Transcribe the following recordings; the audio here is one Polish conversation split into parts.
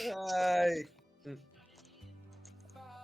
Ej.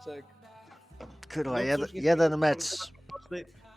Czek. Kurwa, No jed, jeden mecz.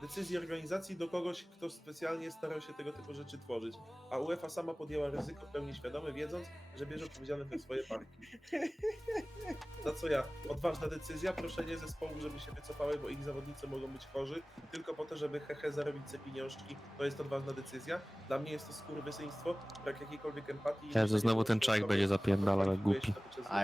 Decyzji organizacji do kogoś, kto specjalnie starał się tego typu rzeczy tworzyć. A UEFA sama podjęła ryzyko w pełni świadome, wiedząc, że bierze odpowiedzialność za swoje parki. Za co ja? Odważna decyzja, proszenie zespołu, żeby się wycofały, bo ich zawodnicy mogą być chorzy, tylko po to, żeby hehe zarobić sobie pieniążki. To jest odważna decyzja. Dla mnie jest to skurwysyństwo, brak jakiejkolwiek empatii. Jezu, Jeżeli znowu ten czajk będzie zapierdalał, się głupi. A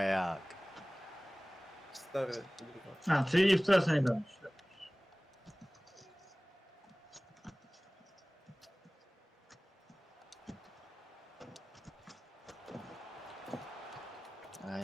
jak? Stare, kurwa. A, czyli wczoraj najgorsze.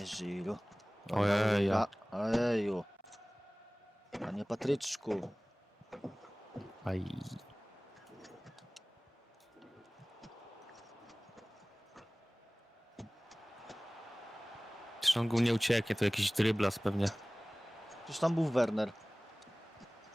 Żylu. Ojej. Ojeju. Panie Patryczku. Aj. Go nie ucieknie, to jakiś dryblas pewnie. Przecież tam był Werner.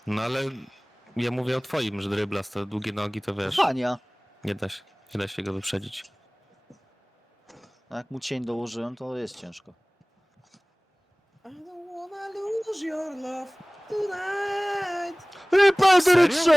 No ale ja mówię o twoim, że dryblas to długie nogi, to wiesz, Wania. nie da się, nie da się go wyprzedzić. A jak mu cień dołożyłem, to jest ciężko. I don't wanna lose your love tonight. Patryczek!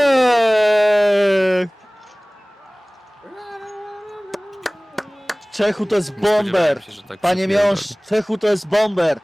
Czechu to jest Spodziewałem bomber! się, że tak Panie. Miąż, Czechu to jest bomber!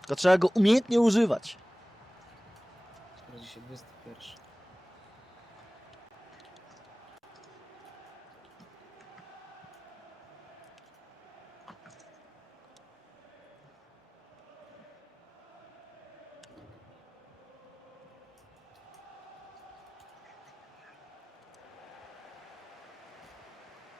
Tylko trzeba go umiejętnie używać. Sprawdzi się 21.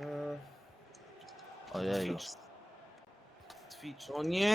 Eee, Ojeju. Twitch. O nie!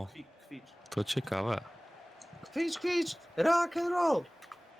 O, Kwicz, kwicz. to ciekawe. Kwicz, kwicz! Rock and roll!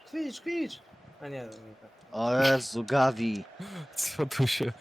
Kwicz, kwicz! A nie, to nie tak. O Jezu, Gavi. Co tu się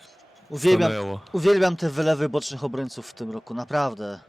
Uwielbiam, stanęło? uwielbiam te wylewy bocznych obrońców w tym roku, naprawdę.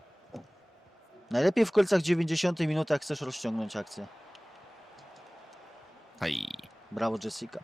Najlepiej w końcach 90 minuty, jak chcesz rozciągnąć akcję. Aj. Brawo, Jessica.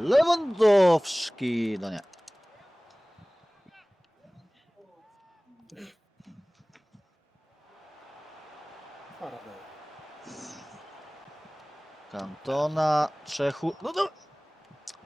Lewandowski, no nie. Kantona, Czechu, no to...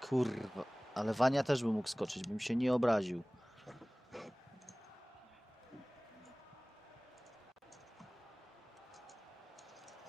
Kurwa, ale Wania też by mógł skoczyć, bym się nie obraził.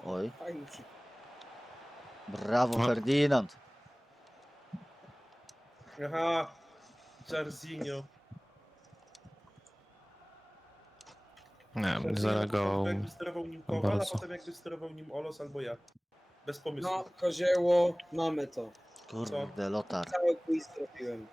Oj, brawo No. Ferdinand. Aha, Jarzinho. Nie, nie zareagował. Jakby sterował nim Kowal, a bardzo. potem jakby sterował nim Olos albo ja. Bez pomysłu. No, kozieło, mamy to. Kurde, Lotar. Cały quiz zrobiłem.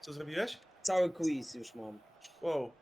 Co zrobiłeś? Cały quiz już mam. Wow.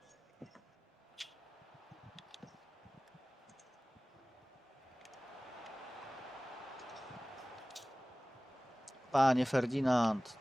Panie Ferdinand,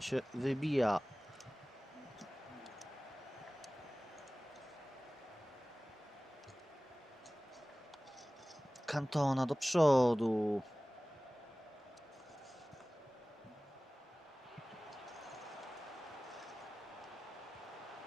się wybija. Kantona do przodu.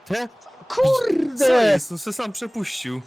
Te? Co Kurde! jest? No se sam przepuścił.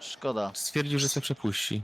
Szkoda. Stwierdził, że se przepuści.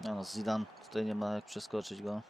No, no Zidane, tutaj nie ma jak przeskoczyć go.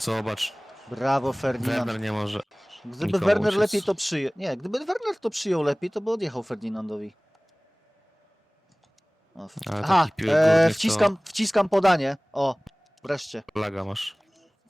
Zobacz, Brawo Ferdinand. Werner nie może. Gdyby Nikomu Werner się lepiej z- to przyjął. Nie, gdyby Werner to przyjął lepiej, to by odjechał Ferdinandowi. O, w... Ale Aha, taki piłek e, to- wciskam, wciskam podanie. O, wreszcie. Laga masz.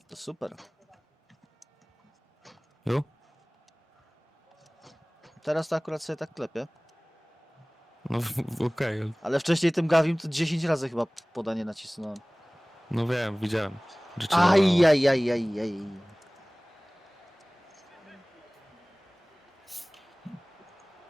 To super. Jo? Teraz to akurat sobie tak klepię. No w- w- okej, Ale wcześniej tym Gawim to 10 razy chyba podanie nacisnąłem. No wiem, widziałem. że cię. Aj, aj, aj, aj, aj.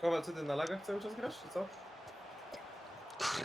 Kowal, co ty na lagach cały czas grasz, czy co?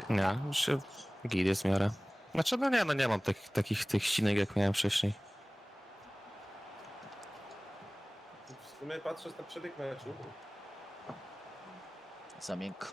Nie, już się git jest w miarę. Znaczy, no nie, no nie mam takich, takich tych ścinek, jak miałem wcześniej. W sumie patrząc na przebieg meczu, Za miękko.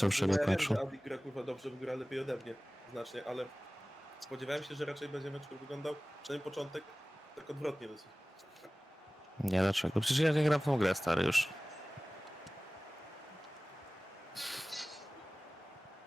Co przebieg ja wiem, meczu. gra kurwa dobrze, gra lepiej ode mnie znacznie, ale spodziewałem się, że raczej będzie mecz wyglądał, przynajmniej początek, tak odwrotnie dosyć. Nie, dlaczego? Przecież ja nie gram w tą grę, stary, już.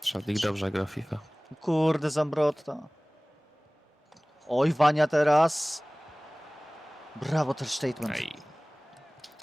Szadlik dobrze gra w FIFA. Kurde, Zambrotta. Oj, Wania teraz. Brawo, też statement. Ej,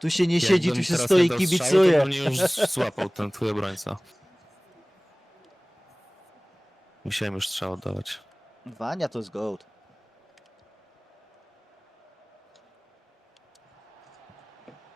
Tu się nie siedzi, tu jakbym się teraz stoi, nie kibicuje. To mnie już złapał ten twój obrońca. Musiałem już strzał oddawać. Wania to jest gold.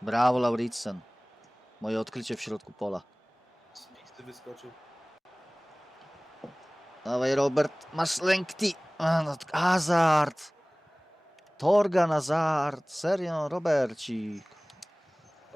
Brawo, Lauritsen. Moje odkrycie w środku pola. Z pisty wyskoczył. Dawaj, Robert, masz lękti. A, no, Hazard. Torgan Hazard. Serio, Robercik.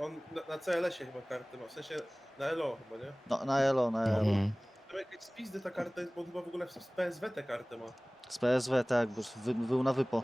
On na, na CLS-ie chyba kartę ma, w sensie na LO chyba, nie? No, na elo, na elo. Mhm. Tam jakaś z pizdy ta karta jest, bo chyba w ogóle w z PSW tę kartę ma. Z PSW, tak, bo wy, był na wypo.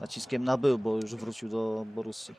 Naciskiem na był, bo już wrócił do Borussii.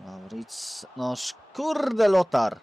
Mauric, no kurde Lotar.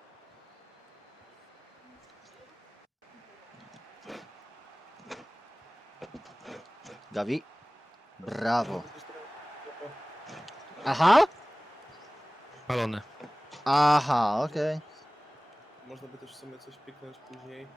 Gavi. Brawo. Aha. Palony. Aha, okej. Można by też w sumie coś piknąć później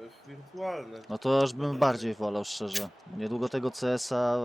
e, w wirtualne. No to już bym bardziej wolał, szczerze. Niedługo tego CS-a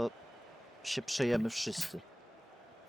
się przejemy wszyscy.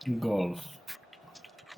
Golf.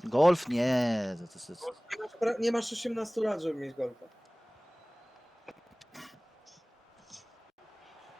Golf? Nie. To, to, to, to. Nie masz pra- Nie masz 18 lat, żeby mieć golfa.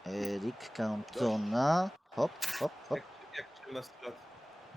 Eric Cantona. Hop, hop, hop. Jak, jak 17 lat.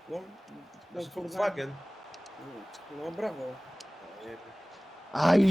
No, no kurwa. Volkswagen. No brawo. Nie wiem. Aj!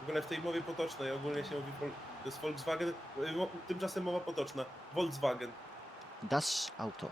W ogóle w tej mowie potocznej ogólnie się mówi, Vol- to jest Volkswagen, y, tymczasem mowa potoczna. Volkswagen. Das Auto.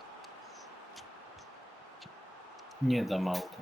Nie dam auta.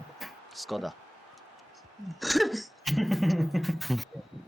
Skoda.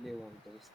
Nie mam to jest.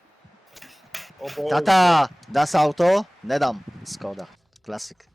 O Boże. Tata! Das Auto? Nie dam. Skoda. Klasyk.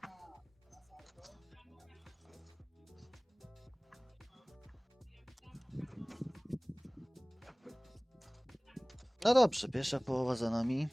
No dobrze, pierwsza połowa za nami.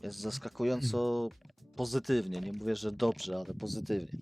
Jest zaskakująco pozytywnie. Nie mówię, że dobrze, ale pozytywnie.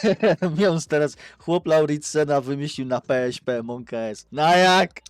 Miąc teraz chłop Lauritsena wymyślił na PSP Monks. Na jak?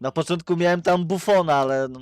Na początku miałem tam Buffona, ale no,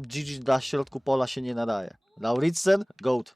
Gigi dla środku pola się nie nadaje. Lauritsen, goat.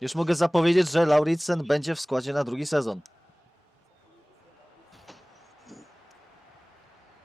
Już mogę zapowiedzieć, że Lauritsen będzie w składzie na drugi sezon.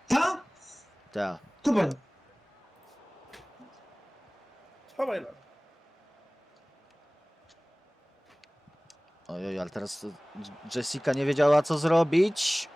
Ta? Tak. Kubań. Chowaj na. Ojoj, ale teraz Jessica nie wiedziała co zrobić.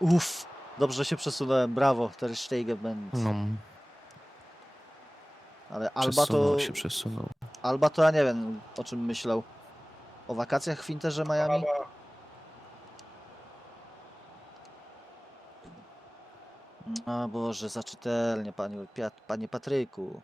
Uff, dobrze się przesunąłem, brawo, Ter Stegen. No, Ale Alba to, przesunął się, przesunął. Alba to ja nie wiem o czym myślał. O wakacjach w Interze Miami? O Boże, za czytelnie, panie, panie Patryku.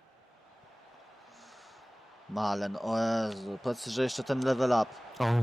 Malen, o Jezu, powiedz, że jeszcze ten level up. Oj.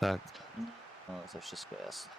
Tak. No, to wszystko jasne.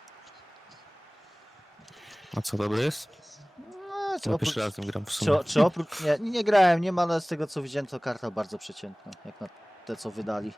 A co, dobry jest? No, czy Ja oprócz, pierwszy raz tym gram w sumie. czy, czy oprócz, nie, nie grałem, nie ma, ale z tego co widziałem to karta bardzo przeciętna, jak na te co wydali.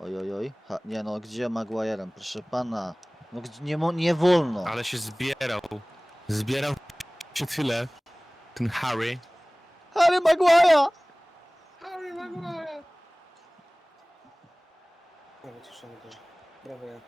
Oj, oj, oj. Ha, nie no, gdzie Maguire'em, proszę pana. No gdzie, nie, mo, nie wolno. Ale się zbierał. Zbierał się tyle. Ten Harry. Harry Maguire! Harry Maguire. No, wyciszony to. Brawo ja.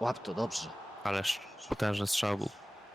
Łap to, dobrze. Ależ potężny strzał był.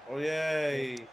Ojej!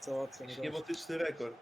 Co. Niebotyczny rekord.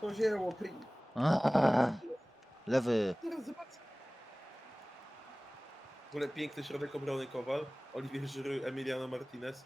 To zieło, pri... Lewy. Teraz zobacz. W ogóle piękny środek obrony Kowal, Olivier Giroud, Emiliano Martinez.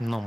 No.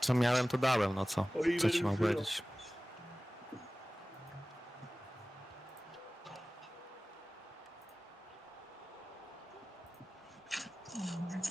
Co miałem, to dałem, no co? Oj, Co ci mam powiedzieć?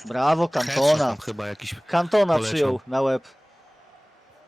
Brawo, Headshot Kantona. tam chyba jakiś... Kantona poleciał. przyjął na łeb.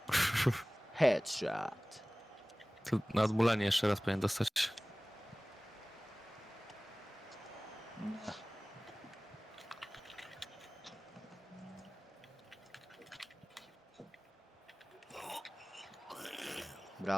Headshot. Tu na odmulenie jeszcze raz powinien dostać.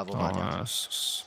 Brawo. Jezus.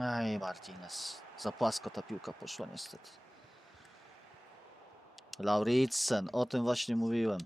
Aj, Martinez. Za płasko ta piłka poszła niestety. Lauritsen, o tym właśnie mówiłem.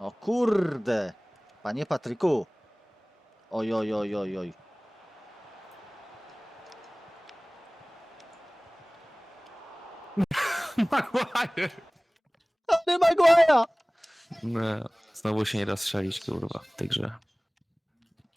O kurde! Panie Patryku! Oj, oj, oj, oj, oj. Maguire! Ale Maguire! Nie, znowu się nie da strzelić, kurwa, w tej grze.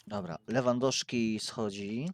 Dobra, Lewandowski schodzi.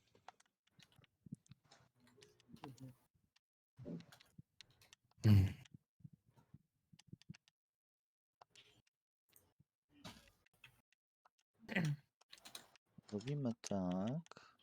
Zrobimy tak.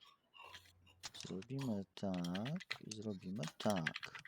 Zrobimy tak i zrobimy tak.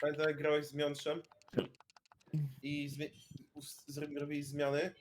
Pamiętam jak grałeś z Miątrzem i us- zro- robili zmiany.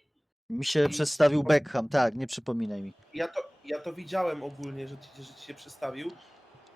Mi się przedstawił Beckham, tak, nie przypominaj mi. Ja to, ja to widziałem ogólnie, że ci, że ci się przestawił,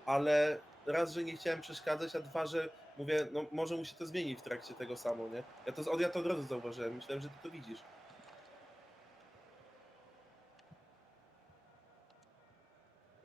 ale raz, że nie chciałem przeszkadzać, a dwa, że mówię, no może mu się to zmieni w trakcie tego samo, nie? Ja to, ja to od razu zauważyłem, myślałem, że ty to widzisz.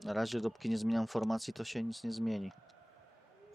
Na razie, dopóki nie zmieniam formacji, to się nic nie zmieni.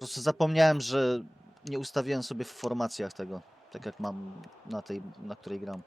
Po prostu zapomniałem, że nie ustawiłem sobie w formacjach tego, tak jak mam na tej, na której gram.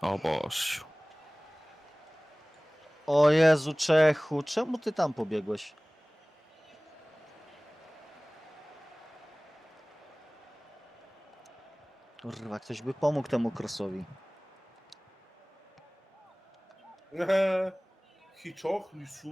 O Boż. O Jezu, Czechu, czemu ty tam pobiegłeś? Kurwa, ktoś by pomógł temu krosowi. Hiczoch, Lisu.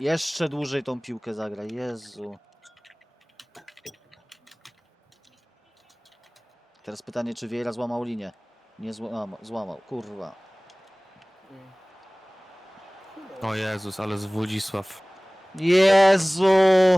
Jeszcze dłużej tą piłkę zagraj, Jezu. Teraz pytanie, czy Vieira złamał linię? Nie złamał, złamał, kurwa. O Jezus, ale z Włodzisław. Jezu!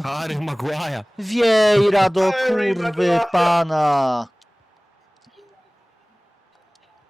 Harry Maguire! Vieira do Harry kurwy Maguire! pana!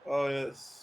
O jest.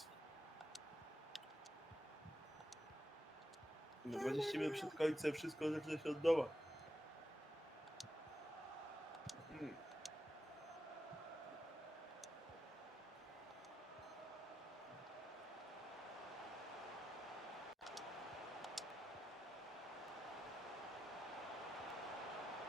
20 minut przed końcem wszystko zaczyna się od. Mm.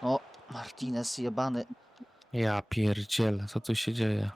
O, Martinez jebany. Ja pierdzielę, co tu się dzieje?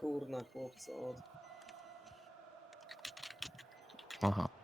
Kurna, chłopco. Od... Aha.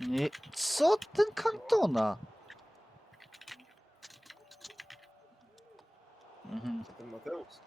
Nie, co ten kantona? Mhm. Ten Mateusz.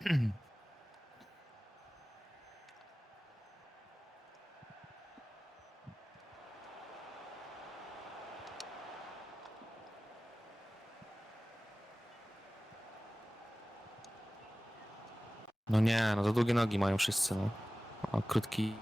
No nie, no to długie nogi mają wszyscy, no. O, krótki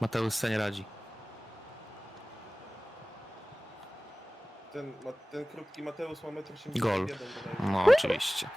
Mateusz se nie radzi. Ten, ma, ten krótki Mateusz ma 1,81 Gol. m. No oczywiście.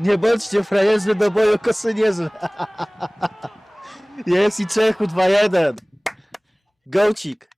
Nie bądźcie frajerzy do boju kosynierzy. Jest i Czechu 2-1. Gołcik.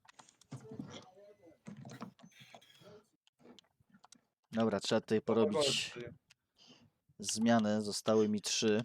Dobra, trzeba tutaj porobić Gol. zmiany. Zostały mi trzy.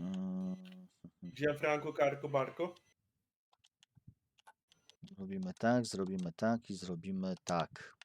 Mm, Gianfranco Carco Barco. Zrobimy tak, zrobimy tak i zrobimy tak.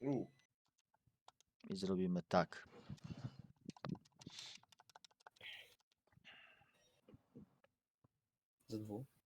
U, I zrobimy tak. Ze dwóch.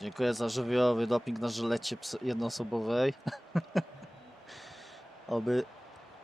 Dziękuję za żywiołowy doping na żylecie jednoosobowej. Oby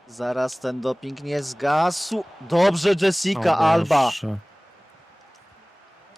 zaraz ten doping nie zgasł. Dobrze, Jessica O Alba. Boże.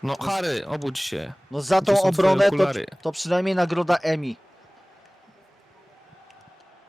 No Harry, obudź się. No za Gdzie tą są twoje obronę to, okulary? to przynajmniej nagroda Emmy.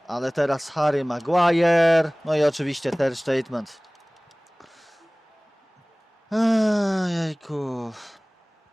Ale teraz Harry Maguire. No i oczywiście ter statement. Ejejku.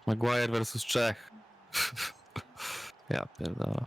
Maguire versus Czech. ja pierdolę.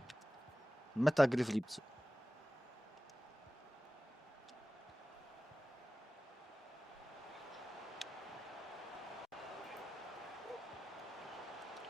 Metagry w lipcu.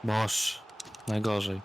Boż. Najgorzej.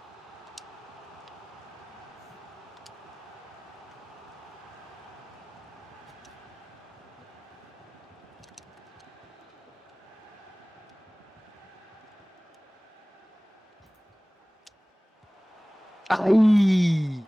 Aj!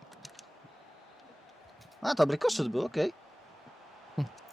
A, dobry koszyt był, okej.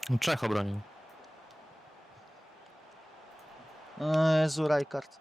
No, Czech obronił. O Jezu, Rijkaard.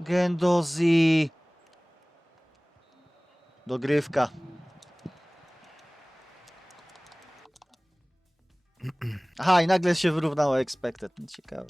Gendozi. Dogrywka. Aha, i nagle się wyrównało expected. No, Ciekawe.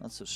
No cóż.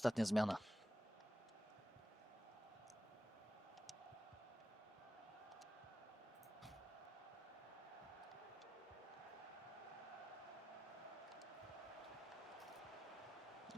Ostatnia zmiana.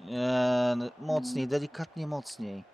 Nie, no, mocniej, delikatnie mocniej.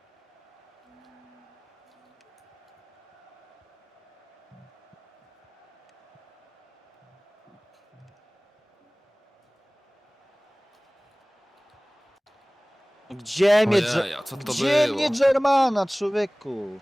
Gdzie mnie, Dże- Ojej, a co to gdzie było? mnie Germana, człowieku?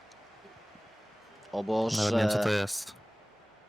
O Boże. Nawet nie wiem co to jest.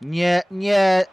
Nie, nie.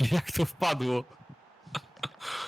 Jak to wpadło?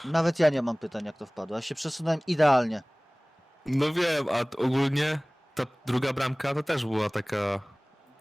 Nawet ja nie mam pytań, jak to wpadło. Ja się przesunąłem idealnie. No wiem, a t- ogólnie ta druga bramka to też była taka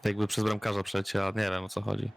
jakby przez bramkarza przecięła. Nie wiem o co chodzi.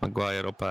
Maguire OP.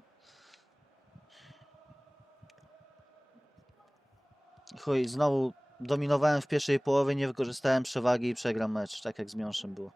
Chuj, znowu dominowałem w pierwszej połowie, nie wykorzystałem przewagi i przegram mecz, tak jak z Miąższem było.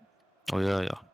Ojeja,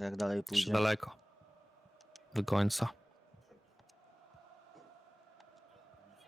Jak dalej jeszcze pójdzie. daleko. Do końca.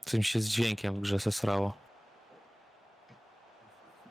Coś mi się z dźwiękiem w grze sesrało.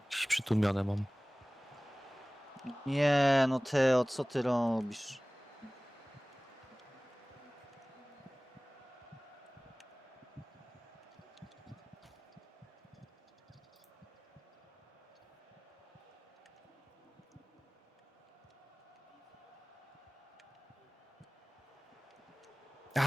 Jakieś przytłumione mam. Nie, no Teo, co ty robisz?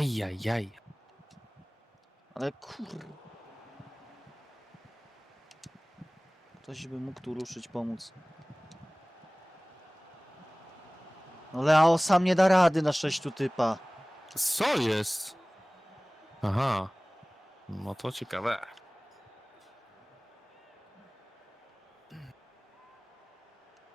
Ajajaj. Ale kur... Ktoś by mógł tu ruszyć, pomóc. No Leo sam nie da rady na sześciu typa. Co jest? Aha. No to ciekawe.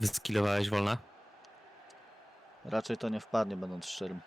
Wyskilowałeś wolne? Raczej to nie wpadnie, będąc szczerym.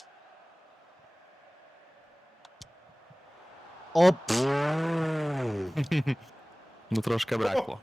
O! No troszkę brakło.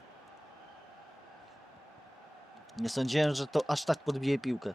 Nie sądziłem, że to aż tak podbije piłkę.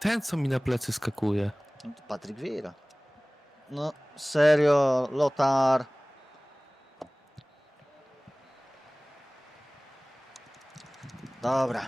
Ten co mi na plecy skakuje. No to Patryk Vieira. No, serio, Lotar. Dobra.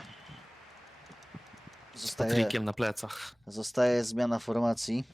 Zostaje, Patrykiem na plecach. zostaje zmiana formacji.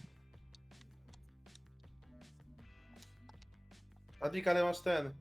Adik, ale masz ten.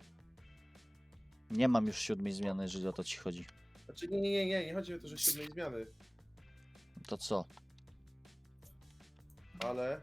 Nie mam już siódmej zmiany, jeżeli o to ci chodzi. Znaczy nie, nie, nie, nie, nie chodzi o to, że siódmej zmiany, To co? ale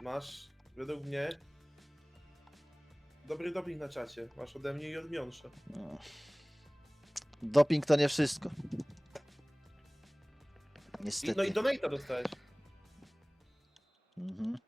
masz według mnie dobry doping na czacie. Masz ode mnie i od. No. Doping to nie wszystko. Niestety. no i donate'a dostałeś. Mhm.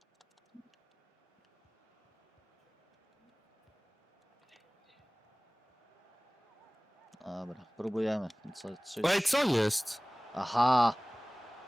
Dobra, próbujemy. Co, coś... Ej, co jest? Aha!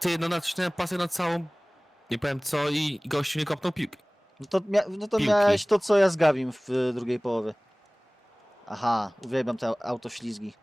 Ty, no nacisnąłem pasy na całą... Nie powiem co i gościu nie kopnął piłki. No to, mia no to Piłki. miałeś to, co ja z Gawim w y, drugiej połowie. Aha, uwielbiam te autoślizgi.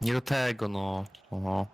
Nie do tego, no. Oho.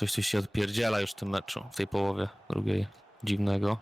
Coś tu się odpierdziela już w tym meczu, w tej połowie drugiej. Dziwnego.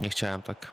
Nie chciałem tak.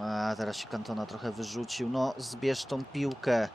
A, teraz się Kantona trochę wyrzucił. No, zbierz tą piłkę.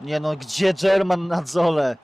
Nie no, gdzie German na dzole?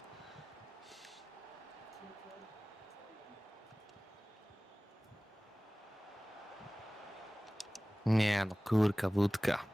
Nie no, kurka, wódka.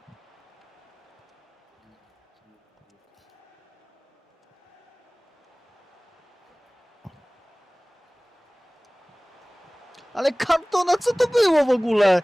Ale Kantona, co to było w ogóle?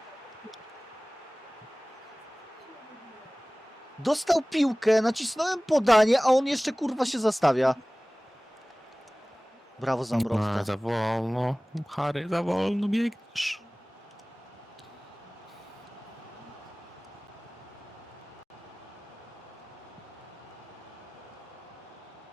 Dostał piłkę, nacisnąłem podanie, a on jeszcze kurwa się zastawia. Brawo A, Zamrowka. za wolno. Harry, za wolno biegniesz.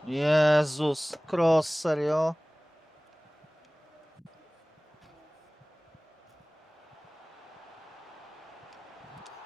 Jezus, cross, serio?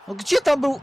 No gdzie tam był?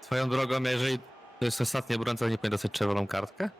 Swoją drogą, jeżeli to jest ostatni obrońca, nie powinien dostać czerwoną kartkę?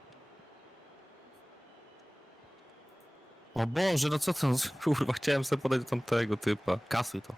O Boże, no co to? Kurwa, chciałem sobie podać do tamtego typa. Kasuj to.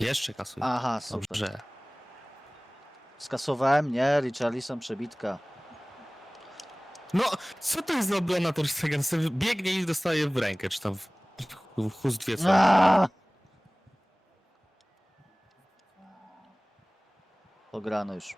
Jeszcze kasuj. Aha, super. Dobrze. Skasowałem, nie, Richarlison przebitka. No, co to jest za obrona Ter Stegen? Sobie Biegnie i dostaje w rękę, czy tam w, w chust dwie co? Pograno już.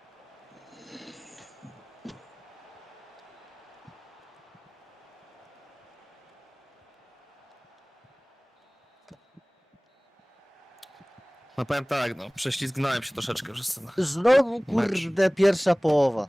No powiem tak, no, prześlizgnąłem się troszeczkę przez ten... Znowu, Mecz. kurde, pierwsza połowa.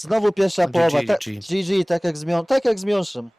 Znowu pierwsza połowa. Ta, GG. Tak jak z, mią- tak jak z miąższem.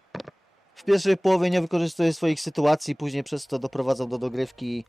W pierwszej połowie nie wykorzystuje swoich sytuacji, później przez to doprowadzą do dogrywki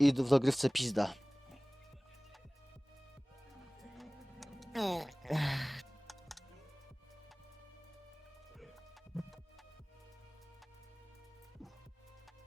i w dogrywce pizda.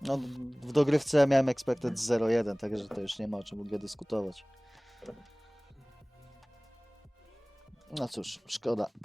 No, w dogrywce miałem expected 0-1, także to już nie ma o czym ogóle dyskutować. No cóż, szkoda.